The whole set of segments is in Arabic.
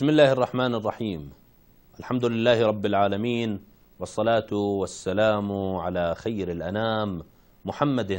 بسم الله الرحمن الرحيم. الحمد لله رب العالمين والصلاة والسلام على خير الأنام محمد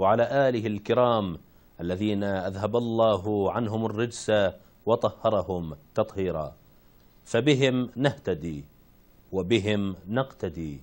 وعلى آله الكرام الذين أذهب الله عنهم الرجس وطهرهم تطهيرا. فبهم نهتدي وبهم نقتدي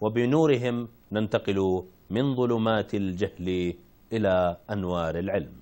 وبنورهم ننتقل من ظلمات الجهل إلى أنوار العلم.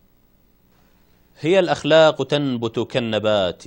هي الأخلاق تنبت كالنبات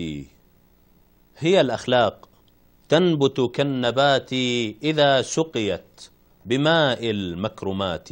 هي الأخلاق. تنبت كالنبات إذا سقيت بماء المكرمات.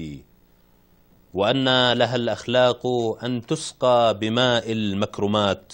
وأن لها الأخلاق أن تسقى بماء المكرمات.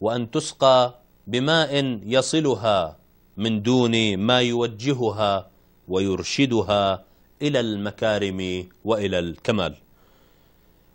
وأن تسقى بماء يصلها من دون ما يوجهها ويرشدها إلى المكارم وإلى الكمال.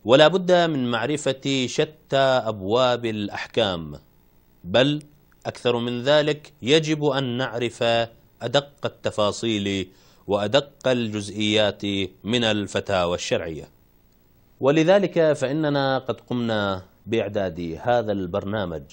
ولا بد من معرفة شتى أبواب الأحكام بل أكثر من ذلك يجب أن نعرف أدق التفاصيل وأدق الجزئيات من الفتاوى الشرعية. ولذلك فإننا قد قمنا بإعداد هذا البرنامج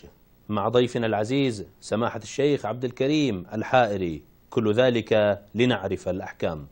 مع ضيفنا العزيز سماحة الشيخ عبد الكريم الحائري. كل ذلك لنعرف الأحكام.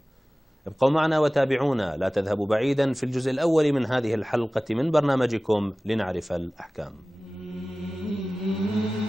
ابقوا معنا وتابعونا. لا تذهبوا بعيدا في الجزء الأول من هذه الحلقة من برنامجكم لنعرف الأحكام.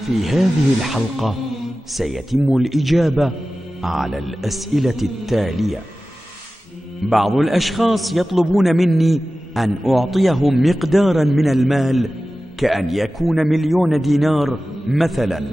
في هذه الحلقة سيتم الإجابة على الأسئلة التالية. بعض الأشخاص يطلبون مني أن أعطيهم مقدارا من المال كأن يكون مليون دينار مثلا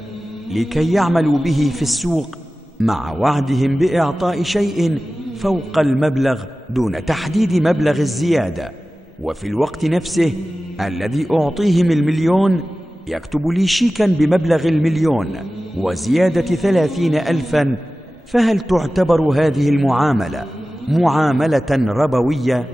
لكي يعملوا به في السوق مع وعدهم بإعطاء شيء فوق المبلغ دون تحديد مبلغ الزيادة. وفي الوقت نفسه الذي أعطيهم المليون يكتب لي شيكا بمبلغ المليون وزيادة ثلاثين ألفا فهل تعتبر هذه المعاملة معاملة ربوية؟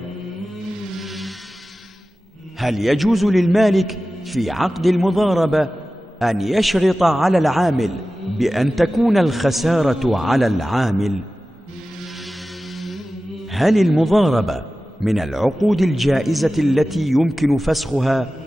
هل يجوز للمالك في عقد المضاربة أن يشرط على العامل بأن تكون الخسارة على العامل؟ هل المضاربة من العقود الجائزة التي يمكن فسخها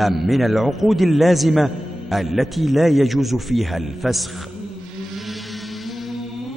أم من العقود اللازمة التي لا يجوز فيها الفسخ؟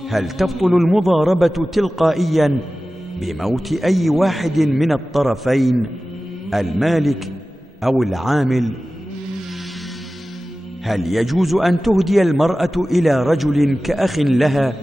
هل تبطل المضاربة تلقائيا بموت أي واحد من الطرفين المالك أو العامل؟ هل يجوز أن تهدي المرأة إلى رجل كأخ لها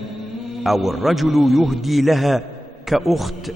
أو الرجل يهدي لها كأخت؟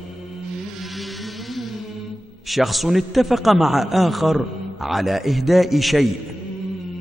شخص اتفق مع آخر على إهداء شيء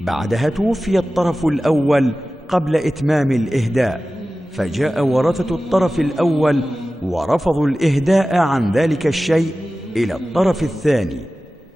بعدها توفي الطرف الأول قبل إتمام الإهداء فجاء ورثة الطرف الأول ورفضوا الإهداء عن ذلك الشيء إلى الطرف الثاني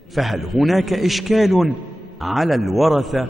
فهل هناك إشكال على الورثة؟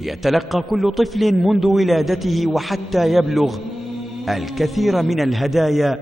يتلقى كل طفل منذ ولادته وحتى يبلغ الكثير من الهدايا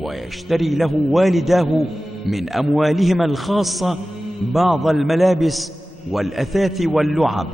ويشتري له والداه من أموالهما الخاصة بعض الملابس والأثاث واللعب.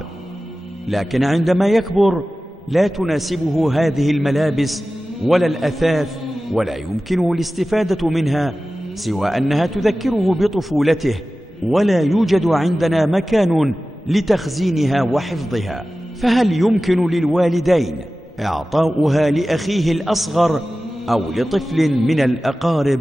لكن عندما يكبر لا تناسبه هذه الملابس ولا الأثاث ولا يمكنه الاستفادة منها سوى أنها تذكره بطفولته ولا يوجد عندنا مكان لتخزينها وحفظها. فهل يمكن للوالدين إعطاؤها لأخيه الأصغر أو لطفل من الأقارب؟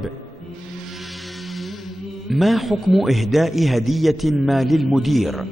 ما حكم إهداء هدية ما للمدير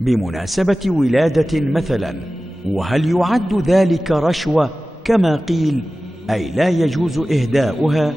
بمناسبة ولادة مثلا؟ وهل يعد ذلك رشوة كما قيل أي لا يجوز إهداؤها؟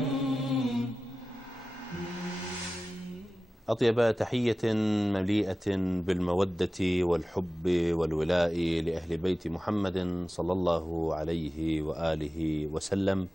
أطيب تحية مليئة بالمودة والحب والولاء لأهل بيت محمد صلى الله عليه وآله وسلم.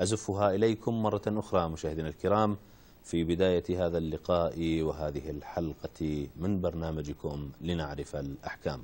أزفها إليكم مرة أخرى مشاهدينا الكرام. في بداية هذا اللقاء وهذه الحلقة من برنامجكم لنعرف الأحكام.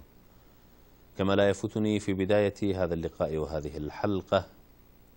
كما لا يفوتني في بداية هذا اللقاء وهذه الحلقة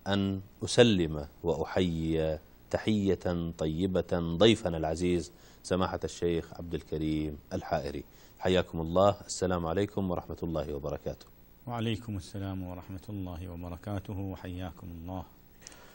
أن أسلم وأحيي تحية طيبة ضيفنا العزيز سماحة الشيخ عبد الكريم الحائري. حياكم الله. السلام عليكم ورحمة الله وبركاته. وعليكم السلام ورحمة الله وبركاته. وحياكم الله.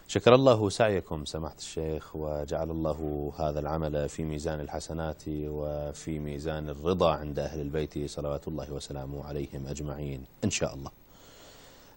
شكر الله سعيكم سماحة الشيخ وجعل الله هذا العمل في ميزان الحسنات وفي ميزان الرضا عند أهل البيت. صلوات الله وسلامه عليهم أجمعين. إن شاء الله.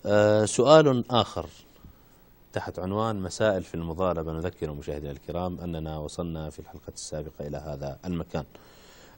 أه سؤال آخر. تحت عنوان مسائل في المضاربة نذكر مشاهدينا الكرام أننا وصلنا في الحلقة السابقة إلى هذا المكان.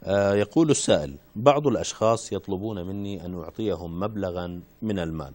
أه يقول السائل بعض الأشخاص يطلبون مني أن أعطيهم مبلغا من المال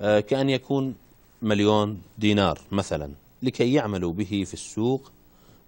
أه كأن يكون مليون دينار مثلا لكي يعملوا به في السوق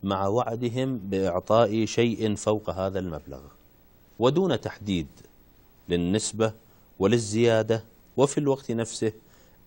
مع وعدهم بإعطاء شيء فوق هذا المبلغ. ودون تحديد للنسبة وللزيادة وفي الوقت نفسه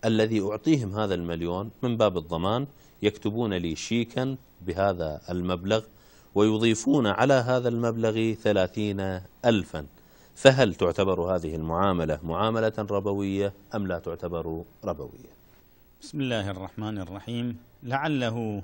الذي أعطيهم هذا المليون من باب الضمان يكتبون لي شيكا بهذا المبلغ ويضيفون على هذا المبلغ ثلاثين ألفا. فهل تعتبر هذه المعاملة معاملة ربوية أم لا تعتبر ربوية؟ بسم الله الرحمن الرحيم. لعله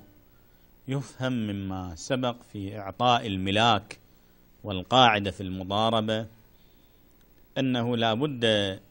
يفهم مما سبق في إعطاء الملاك والقاعدة في المضاربة أنه لا بد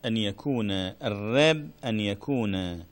أن يكون الرب أن يكون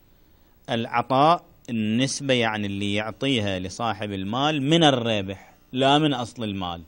العطاء النسبة يعني اللي يعطيها لصاحب المال من الربح لا من أصل المال.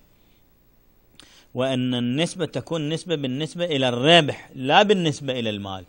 وأن النسبة تكون نسبة بالنسبة إلى الربح لا بالنسبة إلى المال.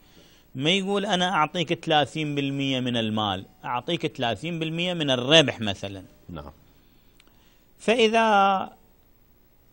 ما يقول أنا أعطيك 30% من المال أعطيك 30% من الربح مثلا. نعم. فإذا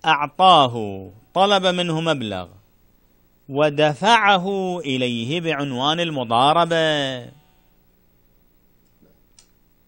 أعطاه طلب منه مبلغ ودفعه إليه بعنوان المضاربة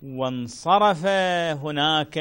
وانصرف هناك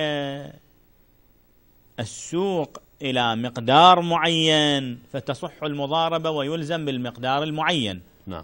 السوق إلى مقدار معين فتصح المضاربة ويلزم بالمقدار المعين. نعم.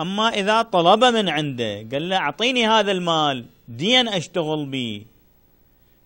أما إذا طلب من عنده قال له أعطيني هذا المال دين أشتغل به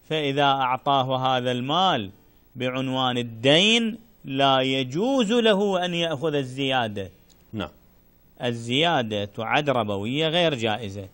فإذا أعطاه هذا المال بعنوان الدين لا يجوز له أن يأخذ الزيادة. نعم. الزيادة تعد ربوية غير جائزة.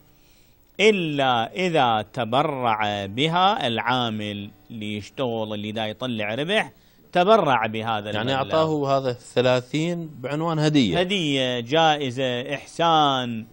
إلا إذا تبرع بها العامل اللي يشتغل اللي دا يطلع ربح تبرع بهذا يعني المبلغ. أعطاه هذا الثلاثين بعنوان هدية. هدية جائزة إحسان.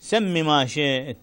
سمي ما شئت.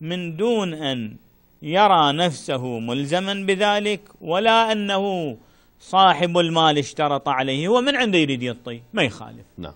من دون أن يرى نفسه ملزما بذلك ولا أنه صاحب المال اشترط عليه هو من عنده يريد يعطي ما يخالف. نعم.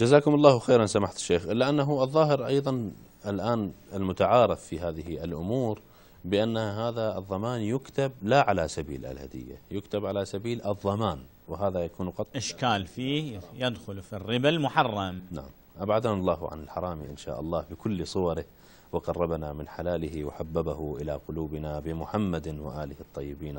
جزاكم الله خيرا سماحة الشيخ. إلا أنه الظاهر أيضا الآن المتعارف في هذه الأمور بأن هذا الضمان يكتب لا على سبيل الهدية يكتب على سبيل الضمان وهذا يكون قط إشكال فيه يدخل في الربا المحرم. نعم. أبعدنا الله عن الحرام إن شاء الله بكل صوره وقربنا من حلاله وحببه إلى قلوبنا بمحمد وآله الطيبين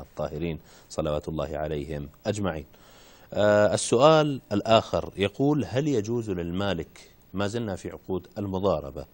الطاهرين صلوات الله عليهم أجمعين. آه السؤال الآخر يقول هل يجوز للمالك ما زلنا في عقود المضاربة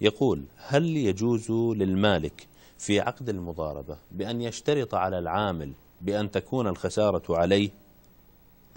يقول هل يجوز للمالك في عقد المضاربة بأن يشترط على العامل بأن تكون الخسارة عليه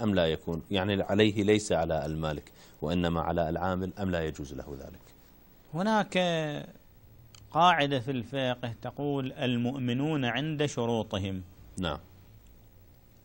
أم لا يكون يعني عليه ليس على المالك وإنما على العامل أم لا يجوز له ذلك؟ هناك قاعدة في الفقه تقول المؤمنون عند شروطهم. نعم.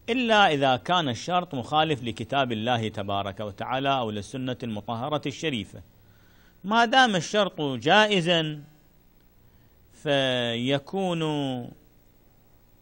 إلا إذا كان الشرط مخالف لكتاب الله تبارك وتعالى أو للسنة المطهرة الشريفة. ما دام الشرط جائزا فيكون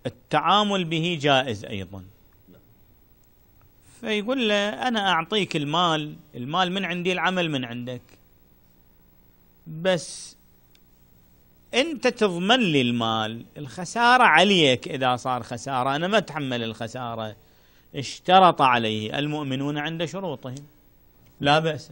التعامل به جائز أيضا. فيقول له أنا أعطيك المال المال من عندي العمل من عندك. بس أنت تضمن لي المال. الخسارة عليك إذا صار خسارة. أنا ما أتحمل الخسارة. اشترط عليه. المؤمنون عند شروطهم. لا بأس.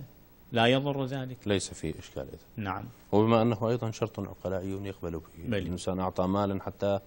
لا يضر ذلك. ليس فيه إشكال إذا نعم. وبما أنه أيضا شرط عقلائي يقبل به. بلي. الإنسان أعطى مالا حتى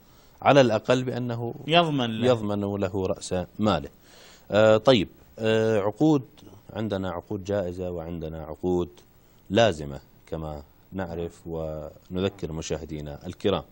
على الأقل بأنه يضمن له. يضمن له رأس ماله. آه طيب آه عقود عندنا عقود جائزة وعندنا عقود لازمة كما نعرف ونذكر مشاهدينا الكرام.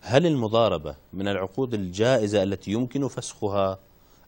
هل المضاربة من العقود الجائزة التي يمكن فسخها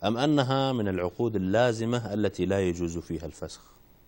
أم أنها من العقود اللازمة التي لا يجوز فيها الفسخ؟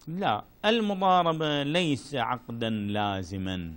لا المضاربة ليس عقدا لازما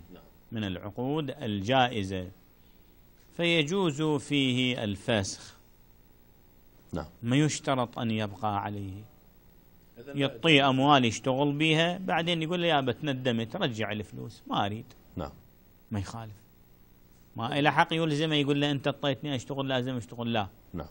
من العقود الجائزة فيجوز فيه الفسخ. نعم. ما يشترط أن يبقى عليه. يعطيه أموال يشتغل بها بعدين يقول له يا بتندمت رجع الفلوس. ما أريد. نعم. ما يخالف. ما إلى حق يلزمه يقول له أنت أعطيتني أشتغل لازم أشتغل. لا. نعم.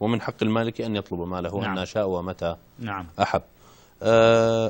ومن حق المالك أن يطلب ماله نعم. أن شاء ومتى نعم. أحب.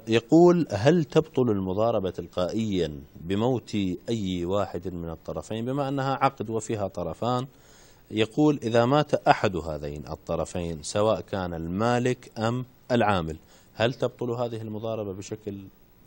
يقول هل تبطل المضاربة تلقائيا بموت أي واحد من الطرفين بما أنها عقد وفيها طرفان يقول إذا مات أحد هذين الطرفين سواء كان المالك أم العامل هل تبطل هذه المضاربة بشكل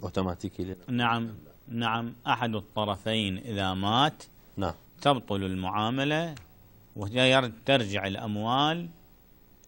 أوتوماتيكي؟ نعم نعم أحد الطرفين إذا مات نعم تبطل المعاملة وترجع الأموال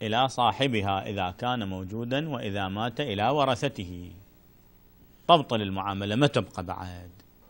إلى صاحبها إذا كان موجودا وإذا مات إلى ورثته. تبطل المعاملة ما تبقى بعد.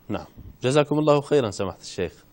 نعم. جزاكم الله خيرا سماحة الشيخ.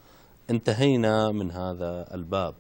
انتهينا من هذا الباب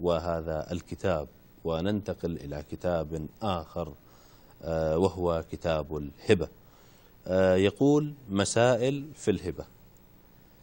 وهذا الكتاب وننتقل إلى كتاب آخر آه، وهو كتاب الهبة. آه، يقول مسائل في الهبة.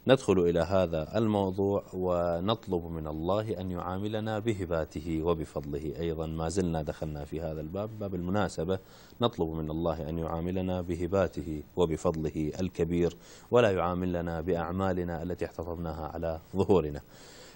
ندخل إلى هذا الموضوع ونطلب من الله أن يعاملنا بهباته وبفضله. أيضا ما زلنا دخلنا في هذا الباب باب المناسبة. نطلب من الله أن يعاملنا بهباته وبفضله الكبير ولا يعاملنا بأعمالنا التي احتفظناها على ظهورنا.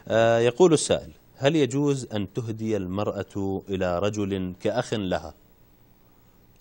آه، يقول السائل هل يجوز أن تهدي المرأة إلى رجل كأخ لها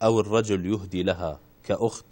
أو الرجل يهدي لها كأخت؟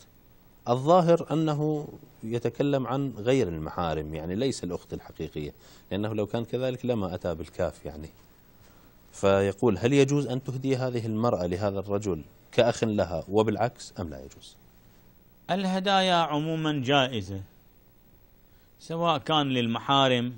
الظاهر أنه يتكلم عن غير المحارم يعني ليس الأخت الحقيقية لأنه لو كان كذلك لما أتى بالكاف يعني. فيقول هل يجوز أن تهدي هذه المرأة لهذا الرجل كأخ لها وبالعكس أم لا يجوز؟ الهدايا عموما جائزة سواء كان للمحارم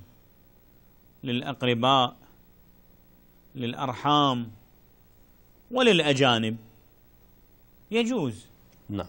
للأقرباء للأرحام وللأجانب. يجوز. نعم.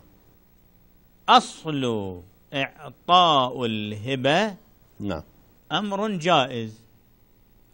أصل إعطاء الهبة نعم. أمر جائز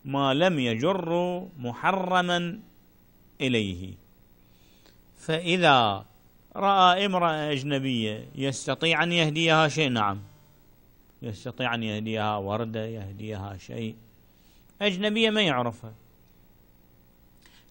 ما لم يجر محرما إليه. فإذا رأى امرأة أجنبية يستطيع أن يهديها شيء؟ نعم. يستطيع أن يهديها وردة يهديها شيء. أجنبية ما يعرفها.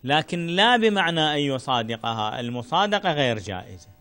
لكن لا بمعنى أن يصادقها المصادقة غير جائزة.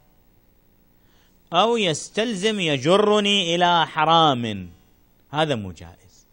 أو يستلزم يجرني إلى حرام. هذا مو جائز.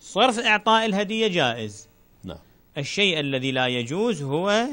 صرف إعطاء الهدية جائز. نعم. الشيء الذي لا يجوز هو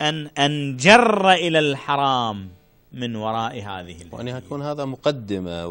أن أنجر إلى الحرام من وراء هذه وأن الهدية يكون هذا مقدمة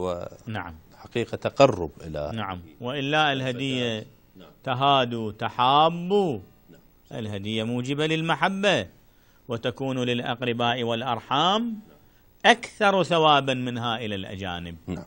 نعم. وحقيقة تقرب إلى نعم. وإلا الهدية تهادوا تحابوا الهدية موجبة للمحبة وتكون للأقرباء والأرحام. أكثر ثوابا منها إلى الأجانب. نعم.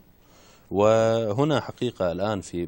وهنا حقيقة الآن في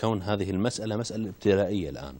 كون هذه المسألة مسألة ابتلائية الآن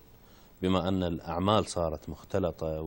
بما أن الأعمال صارت مختلطة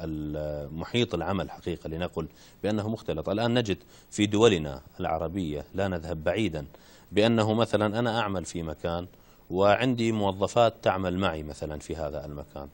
والمحيط العمل حقيقة لنقل بأنه مختلط. الآن نجد في دولنا العربية لا نذهب بعيدا بأنه مثلا أنا أعمل في مكان وعندي موظفات تعمل معي مثلا في هذا المكان.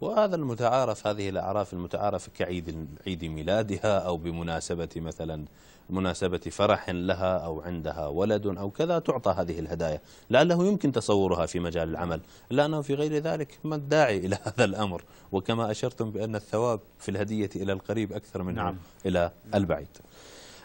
وهذا المتعارف هذه الأعراف المتعارف كعيد عيد ميلادها أو بمناسبة مثلا مناسبة فرح لها أو عندها ولد أو كذا تعطى هذه الهدايا. لعله يمكن تصورها في مجال العمل. إلا أنه في غير ذلك ما الداعي إلى هذا الأمر. وكما أشرتم بأن الثواب في الهدية إلى القريب أكثر منه نعم. إلى البعيد.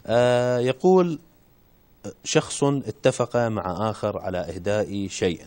آه يقول شخص اتفق مع آخر على إهداء شيء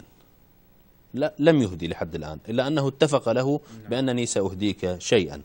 لا لم يهدي لحد الآن إلا أنه اتفق له بأنني سأهديك شيئا.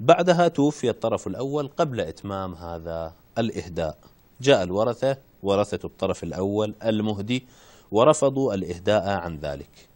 بعدها توفي الطرف الأول قبل إتمام هذا الإهداء. جاء الورثة ورثة الطرف الأول المهدي ورفضوا الإهداء عن ذلك.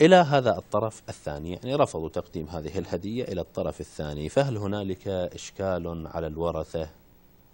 إلى هذا الطرف الثاني يعني رفضوا تقديم هذه الهدية إلى الطرف الثاني فهل هنالك إشكال على الورثة؟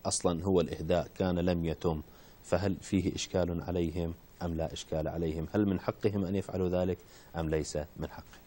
أصلا هو الإهداء كان لم يتم فهل فيه إشكال عليهم؟ أم لا إشكال عليهم؟ هل من حقهم أن يفعلوا ذلك أم ليس من حقهم؟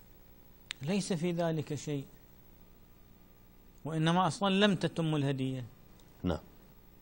ليس في ذلك شيء. وإنما أصلا لم تتم الهدية. نعم.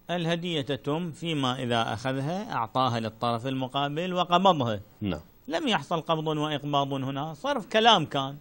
الهدية تتم فيما إذا أخذها أعطاها للطرف المقابل وقبضها. نعم. لم يحصل قبض وإقباض هنا صرف كلام كان.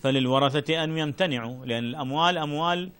فللورثة أن يمتنعوا لأن الأموال أموال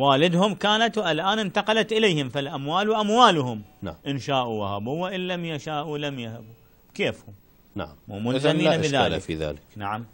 والدهم كانت والآن انتقلت إليهم فالأموال أموالهم. نعم. إن شاءوا وهبوا وإن لم يشاءوا لم يهبوا كيفهم؟ نعم. مو إذن ملزمين لا إشكال بذلك. في ذلك. نعم.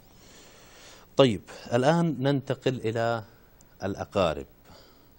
طيب الآن ننتقل إلى الأقارب.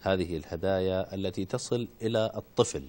هذه الهدايا التي تصل إلى الطفل.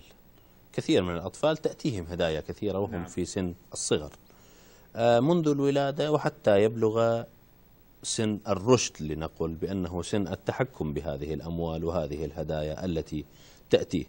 كثير من الأطفال تأتيهم هدايا كثيرة وهم نعم. في سن الصغر. آه، منذ الولادة وحتى يبلغ سن الرشد لنقل بأنه سن التحكم بهذه الأموال وهذه الهدايا التي تأتيه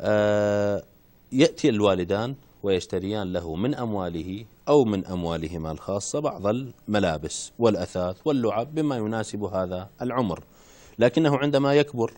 آه، يأتي الوالدان ويشتريان له من أمواله أو من أموالهما الخاصة بعض الملابس والأثاث واللعب بما يناسب هذا العمر. لكنه عندما يكبر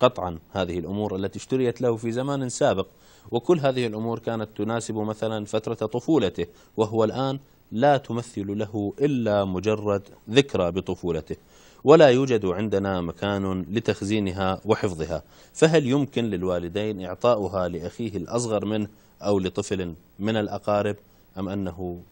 قطعا هذه الأمور التي اشتريت له في زمان سابق وكل هذه الأمور كانت تناسب مثلا فترة طفولته وهو الآن لا تمثل له إلا مجرد ذكرى بطفولته ولا يوجد عندنا مكان لتخزينها وحفظها. فهل يمكن للوالدين إعطاؤها لأخيه الأصغر منه أو لطفل من الأقارب أم أنه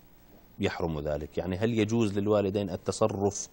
يحرم ذلك؟ يعني هل يجوز للوالدين التصرف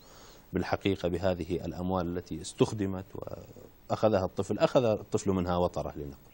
بالحقيقة بهذه الأموال التي استخدمت وأخذها الطفل أخذ الطفل منها وطره لنقل؟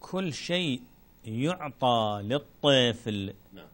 كل شيء يعطى للطفل. نعم.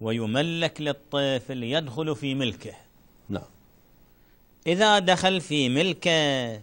ويملك للطفل يدخل في ملكه. نعم. إذا دخل في ملكه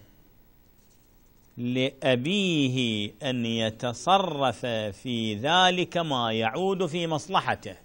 لأبيه أن يتصرف في ذلك ما يعود في مصلحته.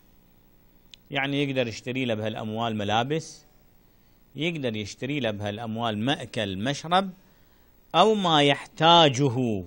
يعني يقدر يشتري له بهالأموال ملابس يقدر يشتري له بهالأموال مأكل مشرب أو ما يحتاجه.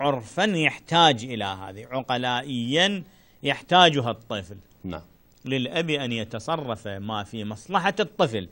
عرفا يحتاج إلى هذه عقلائيا يحتاجها الطفل. نعم. للأب أن يتصرف ما في مصلحة الطفل.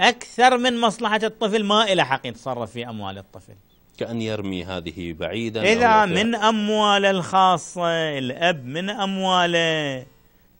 أكثر من مصلحة الطفل ما إلى حق يتصرف في أموال الطفل. كأن يرمي هذه بعيدا إذا من أمواله الخاصة الأب من أمواله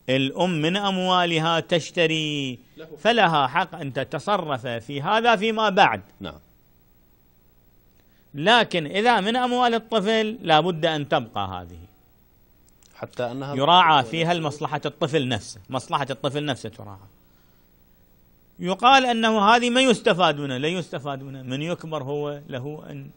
الأم من أموالها تشتري فلها حق أن تتصرف في هذا فيما بعد. نعم. لكن إذا من أموال الطفل لابد أن تبقى هذه. حتى أنها يراعى فيها المصلحة الطفل نفسه مصلحة الطفل نفسه تراعى. يقال أنه هذه ما يستفاد منها لا يستفاد منها. من يكبر هو له أن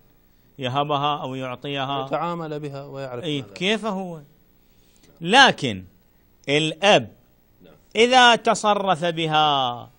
يهبها أو يعطيها. يتعامل بها ويعرف أي. كيف هو؟ لكن الأب نعم. إذا تصرف بها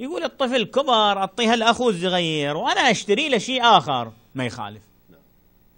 يقول الطفل كبر أعطيها الأخو الصغير وأنا أشتري له شيء آخر. ما يخالف.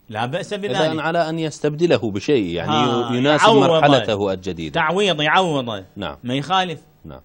لا بأس بذلك. على أن يستبدله بشيء يعني ها، يناسب. مرحلته الجديدة. تعويض يعوضه. نعم. ما يخالف. نعم.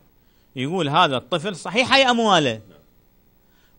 يقول هذا الطفل صحيح هي أمواله.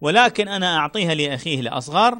ولكن أنا أعطيها لأخيه الأصغر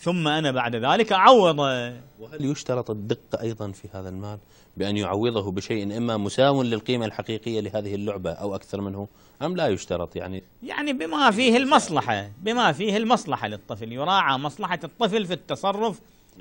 ثم أنا بعد ذلك أعوضه. وهل يشترط الدقة أيضا في هذا المال بأن يعوضه بشيء إما مساو للقيمة الحقيقية لهذه اللعبة أو أكثر منه أم لا يشترط؟ يعني يعني بما فيه المصلحة بما فيه المصلحة للطفل يراعى مصلحة الطفل في التصرف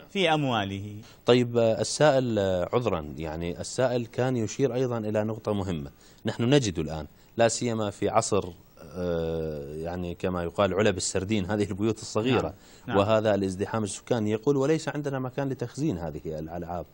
في أمواله. طيب آه، السائل آه، عذرا يعني السائل كان يشير أيضا إلى نقطة مهمة. نحن نجد الآن لا سيما في عصر آه، يعني كما يقال علب السردين هذه البيوت الصغيرة. نعم، نعم. وهذا الازدحام السكاني يقول وليس عندنا مكان لتخزين هذه الألعاب.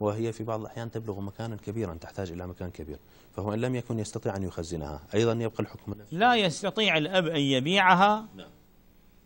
وهي في بعض الأحيان تبلغ مكانا كبيرا تحتاج إلى مكان كبير. فهو إن لم يكن يستطيع أن يخزنها أيضا يبقى الحكم نفسه. لا يستطيع الأب أن يبيعها نعم.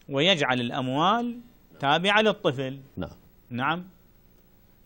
ويجعل الأموال تابعة للطفل. نعم. نعم.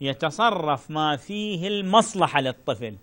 يتصرف ما فيه المصلحة للطفل.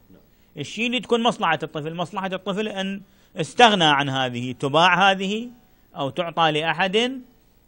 الشيء اللي تكون مصلحة الطفل؟ مصلحة الطفل أن استغنى عن هذه تباع هذه أو تعطى لأحد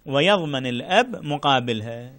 ويضمن الأب مقابلها.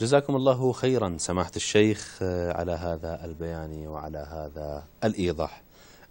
جزاكم الله خيرا سماحة الشيخ آه، على هذا البيان وعلى هذا الإيضاح.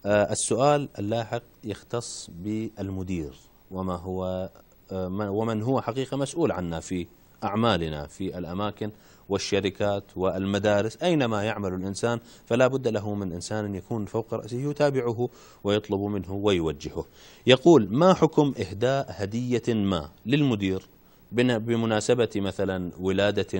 آه، السؤال اللاحق يختص بالمدير وما هو آه، ومن هو حقيقة مسؤول عنا في أعمالنا في الأماكن والشركات والمدارس. أينما يعمل الإنسان فلا بد له من إنسان يكون فوق رأسه يتابعه ويطلب منه ويوجهه. يقول ما حكم إهداء هدية ما للمدير بمناسبة مثلا ولادة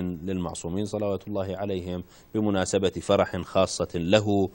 للمعصومين صلوات الله عليهم بمناسبة فرح خاصة له؟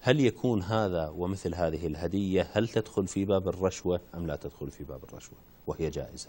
هل يكون هذا ومثل هذه الهدية؟ هل تدخل في باب الرشوة أم لا تدخل في باب الرشوة؟ وهي جائزة.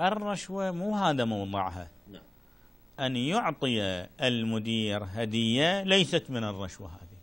الرشوة مو هذا موضعها. نعم. أن يعطي المدير هدية ليست من الرشوة هذه.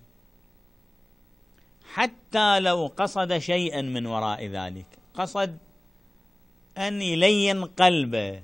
حتى لو قصد شيئا من وراء ذلك قصد أن يلين قلبه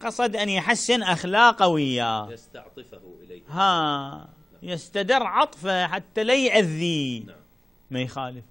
قصد أن يحسن أخلاقه وياه. يستعطفه إليه. ها يستدر عطفه حتى لا يأذيه نعم. ما يخالف.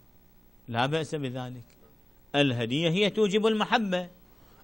لا بأس بذلك. الهدية هي توجب المحبة.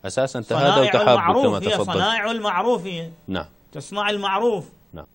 أساسا تهادوا وتحابوا كما تفضل صنائع المعروف نعم. تصنع المعروف. نعم.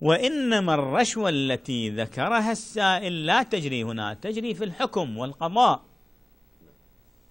وإنما الرشوة التي ذكرها السائل لا تجري هنا تجري في الحكم والقضاء.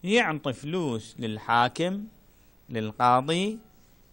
يعطي فلوس للحاكم للقاضي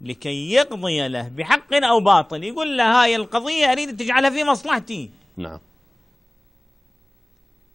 لكي يقضي له بحق أو باطل. يقول له هاي القضية أريد تجعلها في مصلحتي. نعم.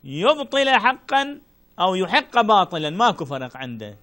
يبطل حقا أو يحق باطلا ماكو فرق عنده.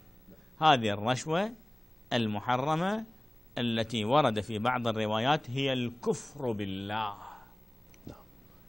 هذه الرشوة المحرمة التي ورد في بعض الروايات هي الكفر بالله. نعم.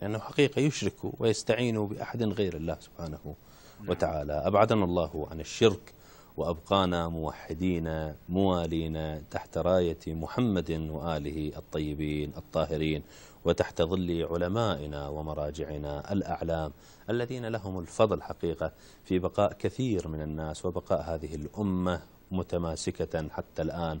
لأنه حقيقة يشرك ويستعين بأحد غير الله سبحانه نعم. وتعالى أبعدنا الله عن الشرك وأبقانا موحدين موالين تحت راية محمد وآله الطيبين الطاهرين. وتحت ظل علمائنا ومراجعنا الأعلام الذين لهم الفضل حقيقة في بقاء كثير من الناس وبقاء هذه الأمة متماسكة حتى الآن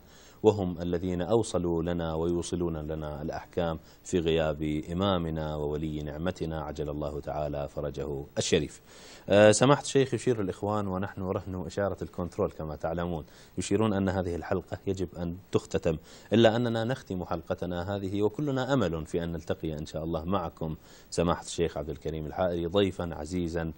وهم الذين أوصلوا لنا ويوصلون لنا الأحكام في غياب إمامنا وولي نعمتنا عجل الله تعالى فرجه الشريف. أه سمحت شيخ يشير الإخوان ونحن رهن إشارة الكنترول كما تعلمون. يشيرون أن هذه الحلقة يجب أن تختتم. إلا أننا نختم حلقتنا هذه وكلنا أمل في أن نلتقي إن شاء الله معكم. سماحة الشيخ عبد الكريم الحائري ضيفا عزيزا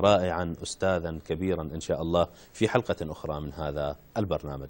رائعا أستاذا كبيرا إن شاء الله في حلقة أخرى من هذا البرنامج.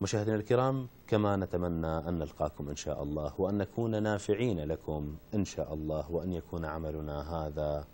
مشاهدينا الكرام كما نتمنى أن نلقاكم إن شاء الله وأن نكون نافعين لكم إن شاء الله وأن يكون عملنا هذا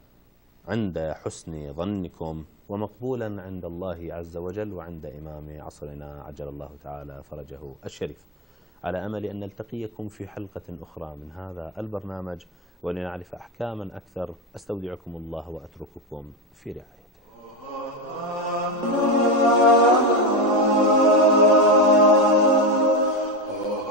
عند حسن ظنكم ومقبولا عند الله عز وجل وعند إمام عصرنا عجل الله تعالى فرجه الشريف. على أمل أن نلتقيكم في حلقة أخرى من هذا البرنامج ولنعرف أحكاما أكثر. أستودعكم الله وأترككم في رعايته